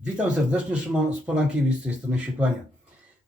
Witam serdecznie, Szymon Spolankiewicz z tej strony się kłania.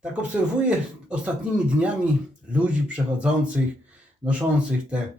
Tak obserwuję ostatnimi dniami ludzi przechodzących, noszących te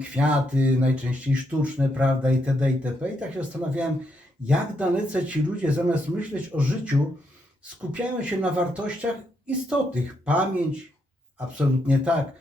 kwiaty, najczęściej sztuczne, prawda, itd., itp. I tak się zastanawiałem, jak dalece ci ludzie zamiast myśleć o życiu, skupiają się na wartościach istotnych. Pamięć, absolutnie tak.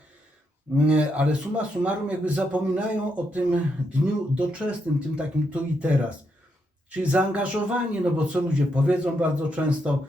Nie, Ale suma summarum jakby zapominają o tym dniu doczesnym, tym takim tu i teraz. Czyli zaangażowanie, no bo co ludzie powiedzą bardzo często,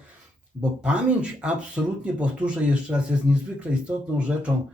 bo pamięć absolutnie, powtórzę jeszcze raz, jest niezwykle istotną rzeczą,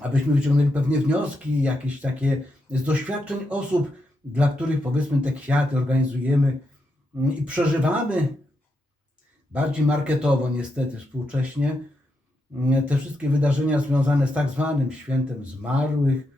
abyśmy wyciągnęli pewnie wnioski, jakieś takie z doświadczeń osób, dla których powiedzmy te kwiaty organizujemy mm, i przeżywamy bardziej marketowo niestety współcześnie mm, te wszystkie wydarzenia związane z tak zwanym świętem zmarłych,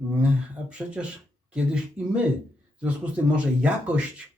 mm, a przecież kiedyś i my. W związku z tym może jakość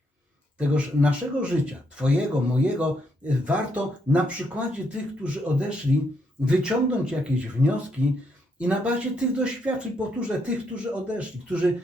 tegoż naszego życia, Twojego, mojego, y, warto na przykładzie tych, którzy odeszli, wyciągnąć jakieś wnioski i na bazie tych doświadczeń, powtórzę, tych, którzy odeszli, którzy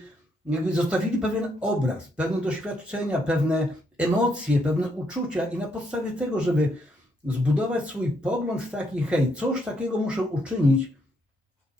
jakby zostawili pewien obraz, pewne doświadczenia, pewne emocje, pewne uczucia i na podstawie tego, żeby zbudować swój pogląd taki, hej, coś takiego muszę uczynić,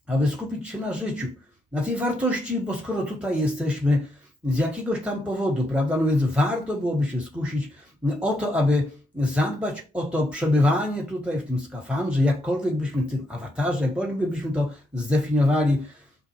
aby skupić się na życiu, na tej wartości, bo skoro tutaj jesteśmy z jakiegoś tam powodu, prawda, no więc warto byłoby się skusić o to, aby zadbać o to przebywanie tutaj w tym skafandrze, jakkolwiek byśmy tym awatarze, jakkolwiek byśmy to zdefiniowali.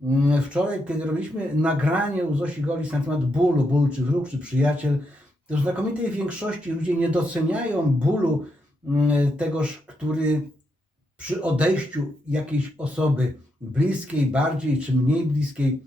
Mm, Wczoraj, kiedy robiliśmy nagranie u Zosi Golis na temat bólu, ból czy wróg, czy przyjaciel, to w znakomitej większości ludzie nie doceniają bólu mm, tegoż, który przy odejściu jakiejś osoby bliskiej, bardziej czy mniej bliskiej,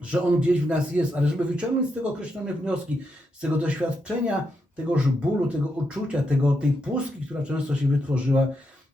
że on gdzieś w nas jest, ale żeby wyciągnąć z tego określone wnioski, z tego doświadczenia, tegoż bólu, tego uczucia, tego, tej pustki, która często się wytworzyła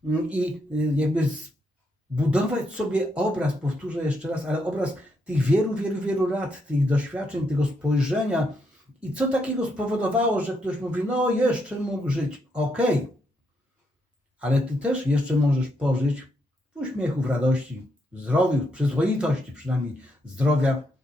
mm, i y, jakby zbudować sobie obraz, powtórzę jeszcze raz, ale obraz tych wielu, wielu, wielu lat, tych doświadczeń, tego spojrzenia. I co takiego spowodowało, że ktoś mówi, no jeszcze mógł żyć, okej, ale ty też jeszcze możesz pożyć w uśmiechu, w radości, w zdrowiu, w przyzwoitości, przynajmniej zdrowia.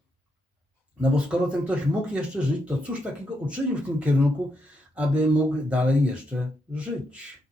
No bo skoro ten ktoś mógł jeszcze żyć, to cóż takiego uczynił w tym kierunku, aby mógł dalej jeszcze żyć?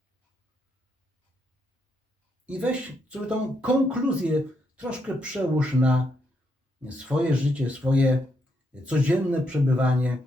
I weź sobie tą konkluzję troszkę przełóż na swoje życie, swoje codzienne przebywanie,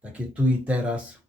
takie tu i teraz.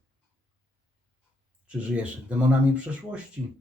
Czy żyjesz demonami przeszłości,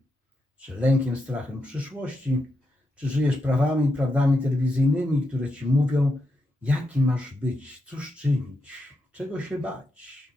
czy lękiem, strachem przyszłości, czy żyjesz prawami prawdami telewizyjnymi, które ci mówią, jaki masz być, cóż czynić, czego się bać.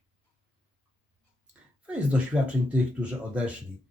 Weź z doświadczeń tych, którzy odeszli.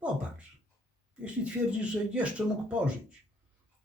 Popatrz. Jeśli twierdzisz, że jeszcze mógł pożyć,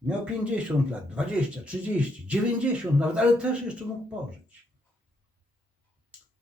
miał 50 lat, 20, 30, 90 nawet, ale też jeszcze mógł pożyć.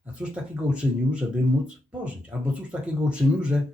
A cóż takiego uczynił, żeby móc pożyć? Albo cóż takiego uczynił, że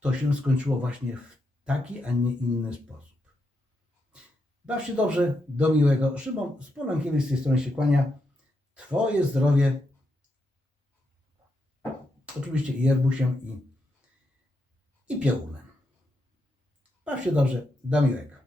to się skończyło właśnie w taki, a nie inny sposób? Baw się dobrze, do miłego. Szymon z Polankiewicz z tej strony się kłania. Twoje zdrowie, oczywiście i Jerbusiem, i, i piołunem. Baw się dobrze, do miłego.